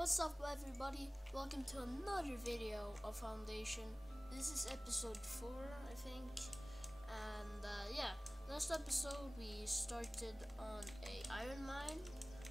What's up everybody? Welcome to another video of Foundation. This is episode 4 I think. And uh, yeah, last episode we started on a iron mine.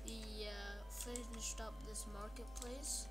We uh, finished up this marketplace.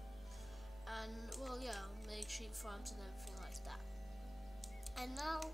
And well yeah, make sheep farms and everything like that. And now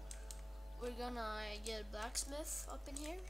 we're gonna get a blacksmith up in here.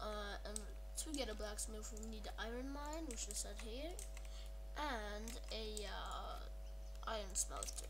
Uh, and to get a blacksmith we need the iron mine which is at here and a uh, iron smelter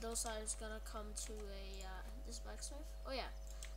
those are gonna come to a uh, this blacksmith? Oh yeah.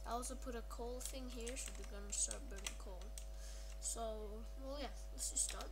I also put a coal thing here so we're gonna start burning coal. So well yeah let's just start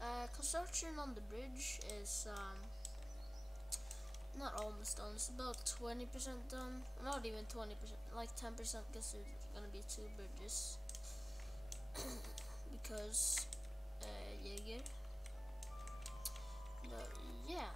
uh, construction on the bridge is um, not almost done. It's about 20% done. Not even 20% like 10% because there's gonna be two bridges. Because uh, Jaeger. But yeah,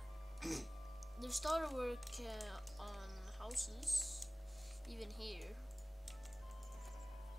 they started work uh, on houses, even here.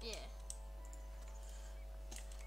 Yeah.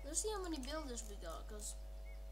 Let's see how many builders we got, cause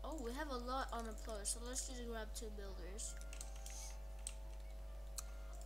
oh, we have a lot on the unemployed. So let's just grab two builders.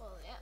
Well, yeah,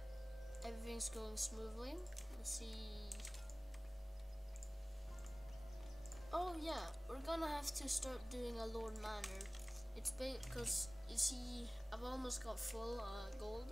everything's going smoothly. Let's see Oh yeah, we're gonna have to start doing a Lord Manor. It's because you see, I've almost got full uh, gold,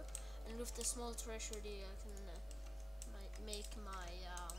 and with the small treasury, I can uh, make my um,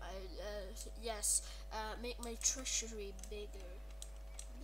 I uh, yes, uh, make my treasury bigger,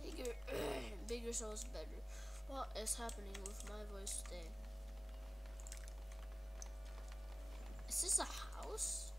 bigger, bigger, so it's better. What is happening with my voice today? Is this a house?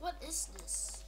What is this?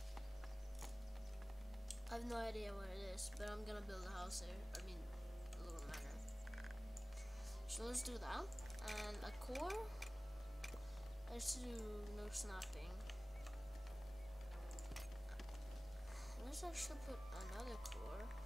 I have no idea what it is, but I'm gonna build a house there. I mean, a little manor. So let's do that. And a core. Let's do no snapping. Let's actually put another core.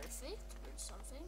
Perfect, or something.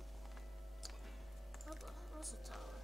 Tower?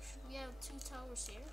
Should we have two towers here?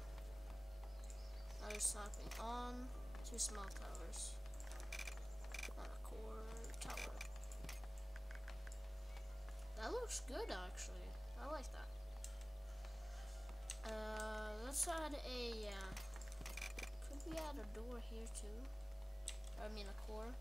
Another snapping on two small towers. Not a core tower. That looks good actually. I like that. Uh, let's add a, uh, could we add a door here too? I mean a core.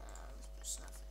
Uh, let's put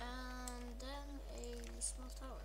And then a small tower.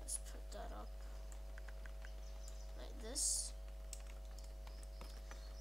Let's put that up like this.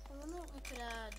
I wonder if we could add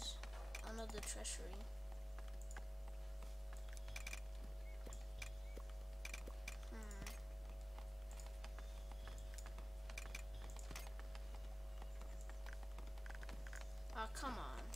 another treasury. Hmm. Oh, come on.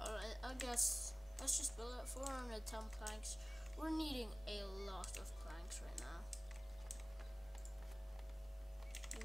Alright, I guess Let's just build it. 410 planks. We're needing a lot of planks right now.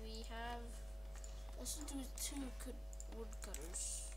We have... Let's do two woodcutters.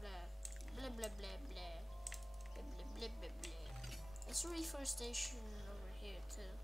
Blah. Blah, blah, blah, blah. Blah, blah, blah, blah, reforestation over here, too.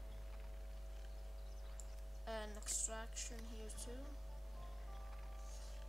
And extraction here, too.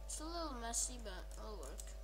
It's a little messy, but it'll work.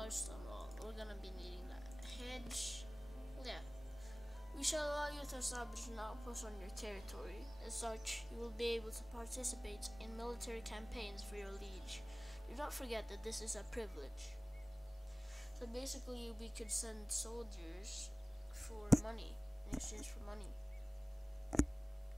we're gonna be needing that hedge. Yeah. We shall allow you to establish an outpost on your territory. As such, you will be able to participate in military campaigns for your liege. Do not forget that this is a privilege. So basically, we could send soldiers for money, in exchange for money.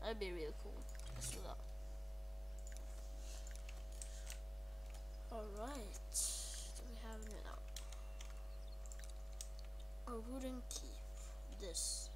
That'd be real cool. Let's do that. Alright. Do we have it now? A wooden key. This.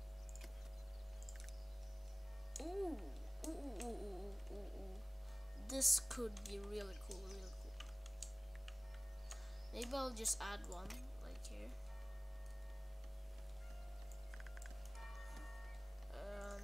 Ooh. Ooh, ooh, ooh, ooh, ooh. This could be really cool, really cool. Maybe I'll just add one, like here. Um,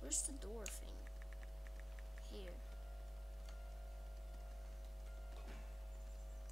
where's the door thing? Here.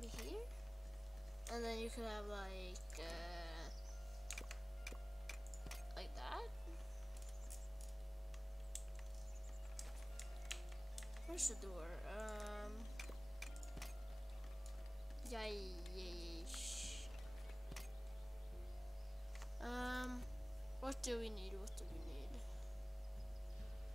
Be here? And then you could have like, Where's the door? Um. Um. What do we need? What do we need?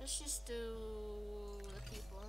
Let's just do the people.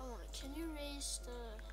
Oh, can you raise the?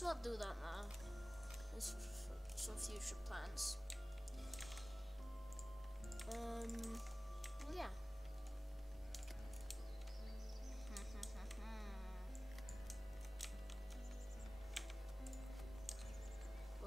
Let's not do that now. It's some future plans. Um. Well, yeah.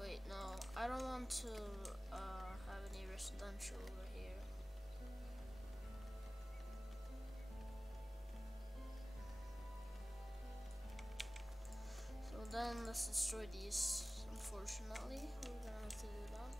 Wait, no. I don't want to let's destroy these. Unfortunately, we're gonna have to do that.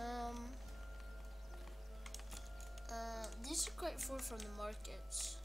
Um, uh, these are quite far from the markets.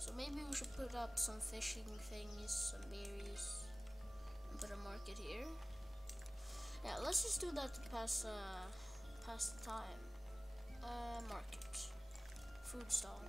So maybe we should put up some fishing things, some berries, and put a market here. Yeah, let's just do that to pass uh, pass the time. Uh, market, food stall.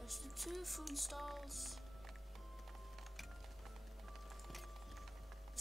Let's two food stalls.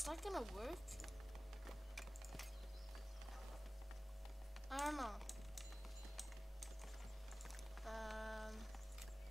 Is that gonna work? I don't know. Um,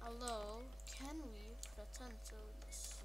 hello, can we a tent this?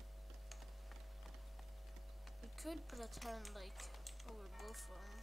We could tent like over both of them.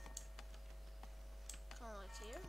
Kind of like here.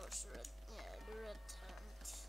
Or it's the red, yeah, the red tent.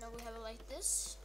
Now we have it like this.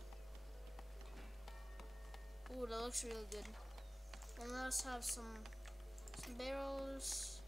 Ooh, that looks really good. And let's have some some barrels,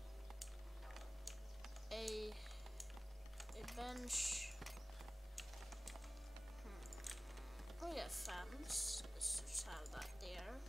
a a bench. Hmm. Oh yeah, fans. Let's just have that there.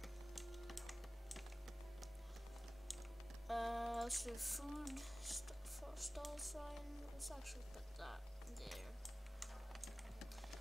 Uh, let's do food st for stall sign. Let's actually put that there.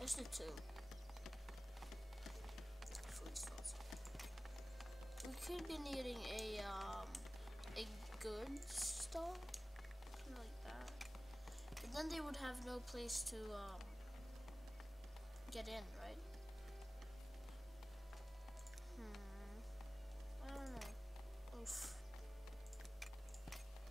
Let's do two. We could be needing a um a goods stall, something like that. But then they would have no place to um get in, right?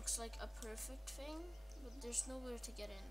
Looks like a perfect thing, but there's nowhere to get in.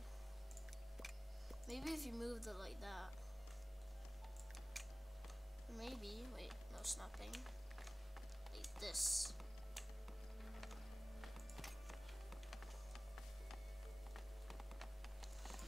Maybe if you moved it like that. Maybe, wait, no snapping. Like this.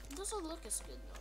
It doesn't look as good though.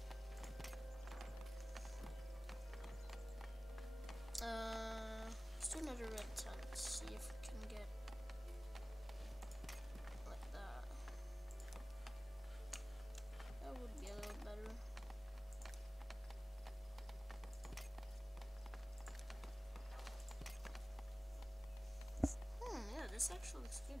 This actually looks good.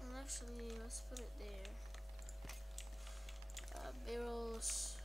And actually, let's put it there. Uh, barrels.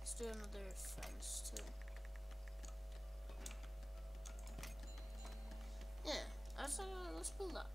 Let's do another fence too. Yeah, I thought uh, let's build that.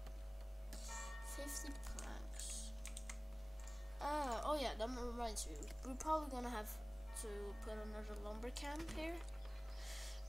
50 planks. Uh, oh yeah, that reminds me. We're probably gonna have to put another lumber camp here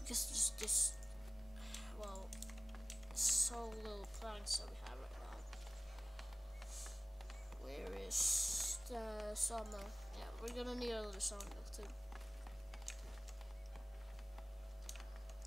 because there's just well, so little planks that we have right now. Where is the sawmill? Yeah, we're gonna need another sawmill too.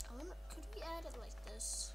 I wonder, could we add it like this?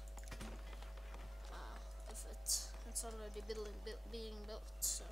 Uh, if it, it's already building, bu being built, so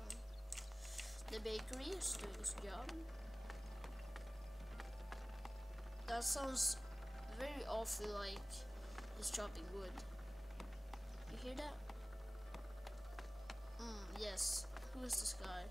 the bakery is doing its job. That sounds very awful like he's chopping wood. You hear that? Hmm, yes. Who is this guy?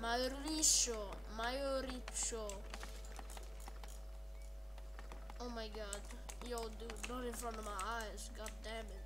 Mauricio. Mauricio. Oh my god. Yo, dude, not in front of my eyes. God damn it.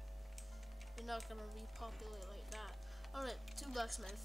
You're not gonna repopulate like that. Alright, two blacksmith.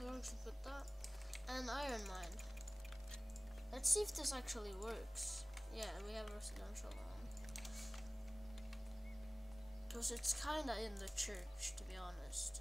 I'm put that. And iron mine. Let's see if this actually works. Yeah, we have a residential. Because it's kinda in the church, to be honest.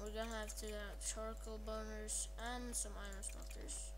We're gonna have to have charcoal burners and some iron smelters.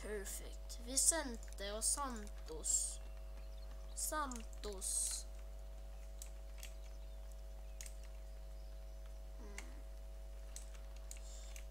Perfect. Vicente or Santos. Santos.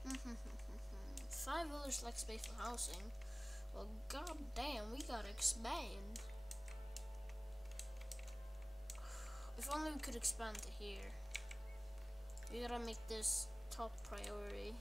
Hmm. Five villagers lack space for housing. Well, god damn, we gotta expand. If only we could expand to here. We gotta make this top priority.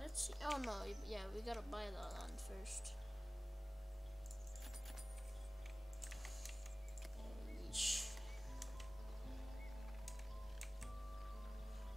Let's see. Oh no, yeah, we gotta buy that land first.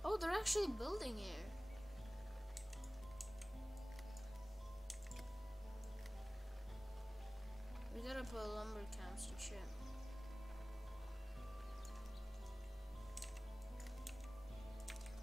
Oh, they're actually building here.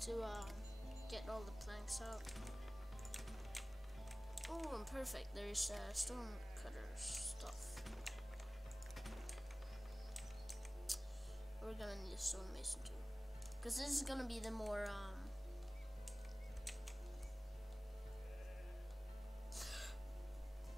To uh, get all the planks out. Oh, and perfect. There's uh, stone cutters stuff. We're gonna need a stonemason too. Because this is gonna be the more um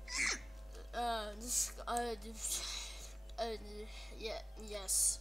uh this uh, uh yeah yes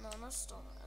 no not stone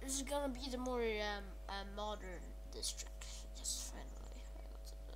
this is gonna be the more um uh, modern district just finally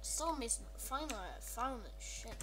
stonemason finally I found it shit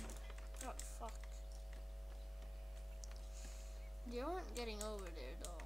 god fuck they aren't getting over there though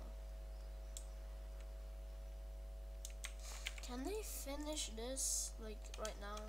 Can they finish this, like, right now?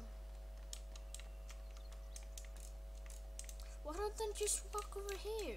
Why don't they just walk over here?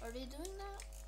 Are they doing that?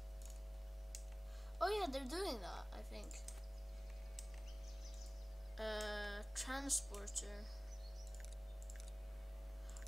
Oh yeah, they're doing that, I think. Uh, transporter.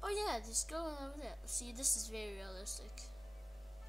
Oh yeah, just going over there. See, this is very realistic.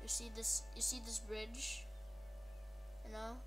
You see this, you see this bridge? You know?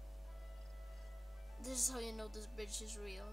This is how you know this bridge is real.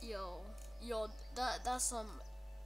Yo, yo, that that's some,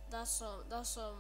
that's some, that's some,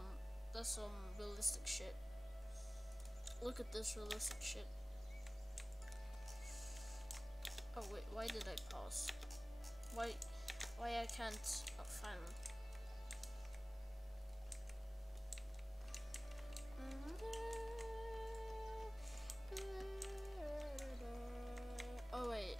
that's some realistic shit. Look at this realistic shit. Oh wait, why did I pause? Why, why I can't? Oh, finally. Oh wait.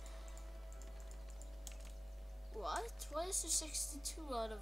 What? Why is there 62 out of...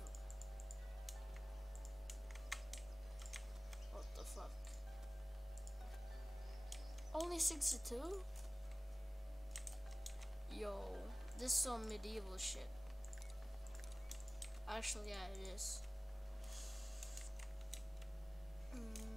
62? Yo, this is some medieval shit. Actually, yeah, it is. Mm.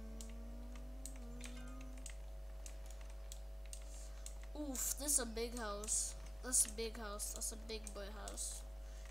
Oof, this is a big house. That's a big house. That's a big boy house.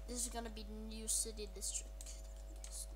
This is gonna be new city district.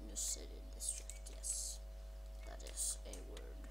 New city district, yes. That is a word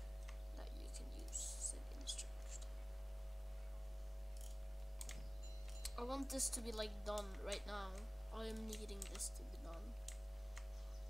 that you can use, city district. I want this to be like done right now. I am needing this to be done.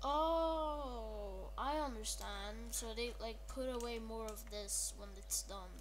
Oh, I understand. So they like put away more of this when it's done.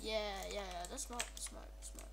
Yeah, yeah, yeah. That's smart, smart, smart.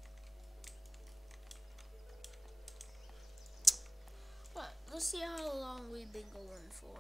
But let's see how long we've been going for.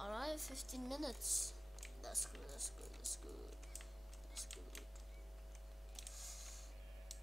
Alright, 15 minutes. That's good, that's good, that's good. That's good.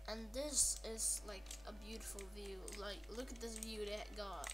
And this is like a beautiful view. Like, look at this view they got.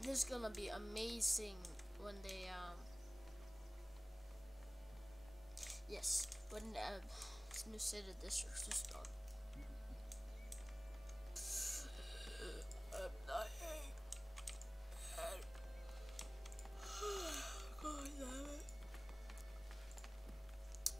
This is gonna be amazing when they, um, yes, when uh, new city districts to start.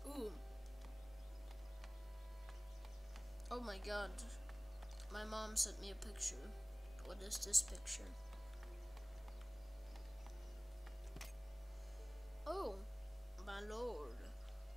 Ooh. Oh my god. My mom sent me a picture. What is this picture? Oh, my lord.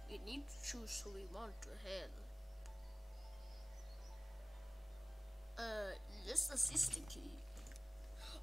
We need to choose who we want to head. Uh, this is the key.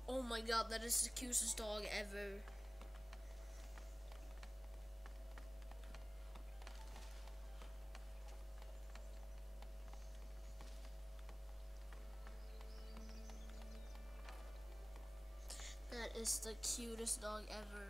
Oh my god, that is the cutest dog ever. Is the cutest dog ever.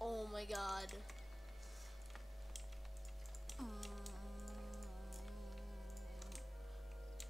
Oh my god.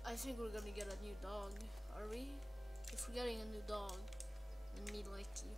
I think we're gonna get a new dog. Are we? If we're getting a new dog, then me like you.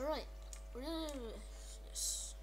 Alright. We're gonna. Yes.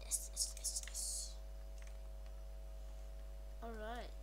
Yes, yes, yes, yes. Alright.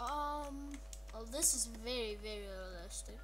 Um. Well, this is very, very realistic.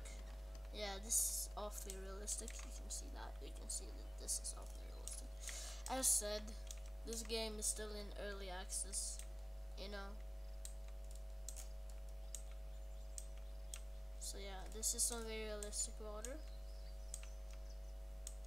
Yeah, this is awfully realistic. You can see that. You can see that this is awfully realistic. As said, this game is still in early access. You know. So yeah, this is some very realistic water.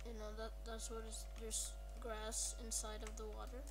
You know that that's what is there's grass inside of the water.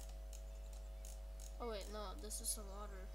Oh wait, no, this is some water.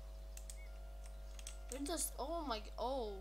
Where just, oh my oh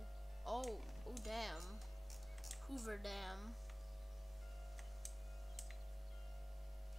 oh oh damn Hoover Dam.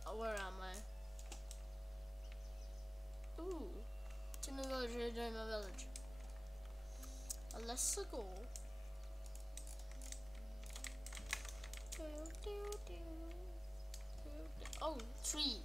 Oh, where am I? Ooh, to the village, join my village. Let's go. Oh, tree,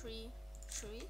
tree, tree.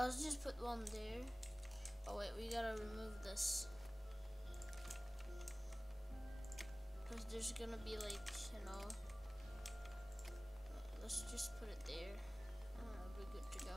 I'll just put one there. Oh wait, we gotta remove this. Because there's gonna be like, you know, let's just put it there. Uh, we're good to go.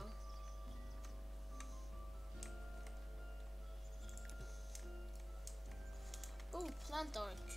Oh, plant arc.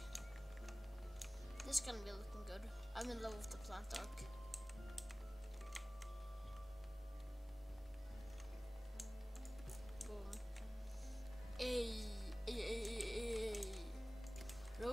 This is gonna be looking good. I'm in love with the plant arc.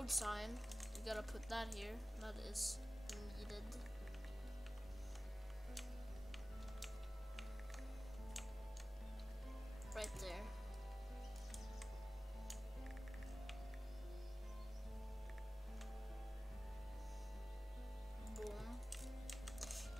Road sign. You gotta put that here. That is needed. Right there. Boom.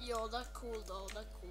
Yo, that cool though. That cool.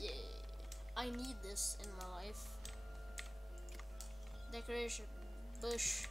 Yeah. I need this in my life decoration bush.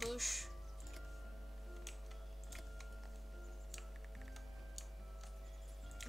Bush.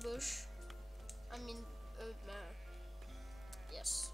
Bush. I mean uh, yes.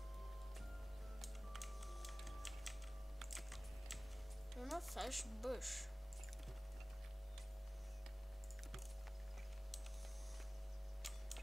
You're not fresh bush.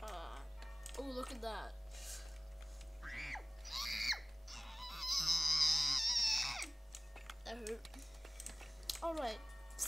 Uh, oh look at that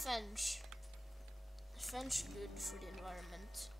French. French good for the environment.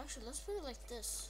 Actually, let's put it like this.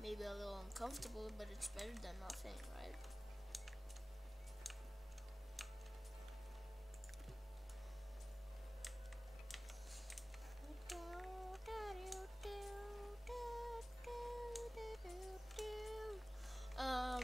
Maybe a little uncomfortable, but it's better than nothing, right? Um,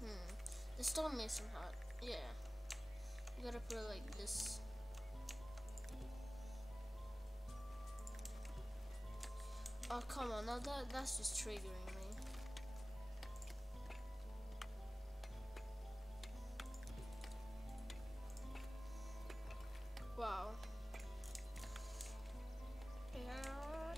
hmm. The stonemason hat, yeah. Gotta put it like this. Oh come on, now that that's just triggering me. Wow.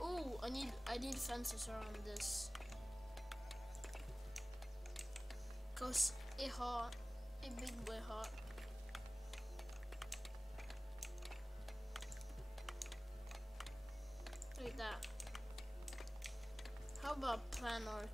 Oh, I need I need fences around this. Cause it hot, it big way hot. Like that. How about plan arc?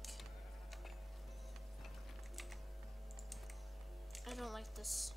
I don't like this.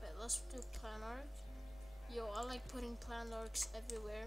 Wait, let's do plan arc. Yo, I like putting plan arcs everywhere.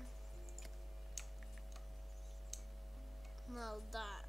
Now that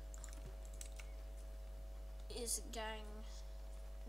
is gang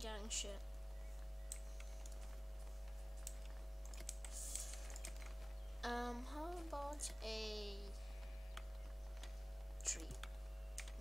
gang shit. Um, how about a tree?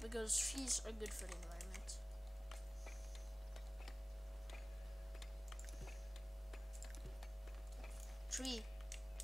Because trees are good for the environment. Tree.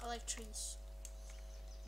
I like trees.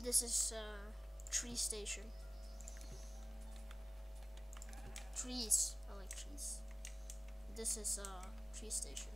This is uh, tree station. Trees. I like trees. This is uh, tree station.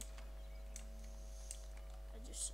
I just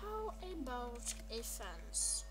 How about a fence?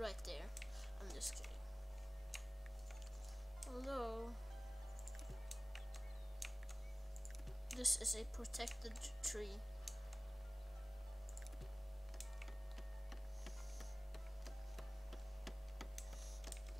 Right there. I'm just kidding. Although this is a protected tree.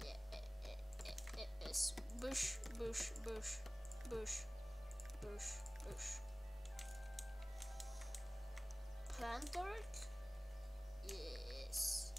Yeah, it, it, it, it is bush, bush, bush, bush, bush. Plant arc? Yes.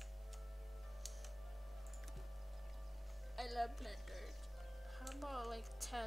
I love plant arc. How about like 10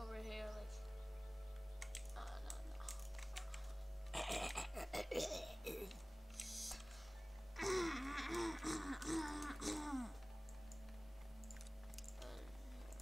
over here? Like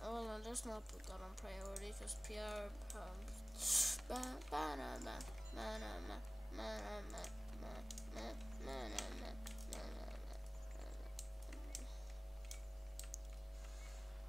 Oh no, let's not put that on priority because PR um,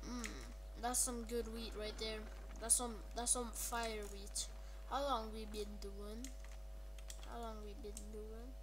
mm, that's some good wheat right there. That's some that's some fire wheat. How long we been doing? How long we been doing?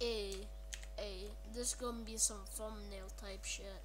A, This gonna be some thumbnail type shit.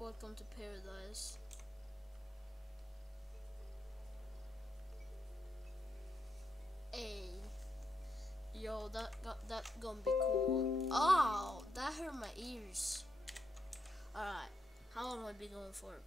Welcome to paradise. Yo, that got that gonna be cool. Oh, that hurt my ears. Alright, how long will I be going for?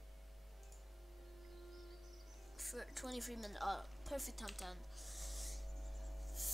For 23 minutes. Uh, perfect time 10.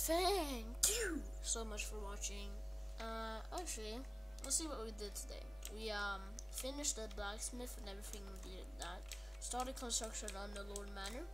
Thank you so much for watching. Uh, actually, let's see what we did today. We um finished the blacksmith and everything we did that. Started construction on the Lord Manor.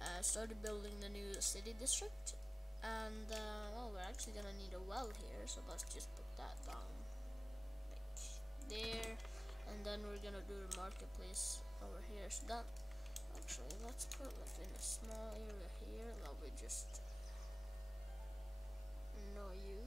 Uh, started building the new city district. And, uh, well, we're actually gonna need a well here, so let's just put that down. Like there. And then we're gonna do the marketplace over here. So that, actually, let's put like in a small area here. That we just you.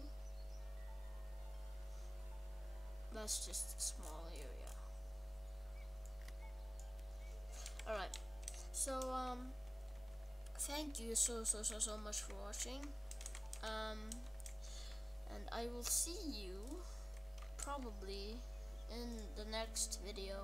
That's just a small area. Alright. So, um, thank you so, so, so, so much for watching. Um, and I will see you probably in the next video.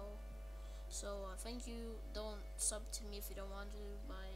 So, uh, thank you. Don't sub to me if you don't want to. Bye.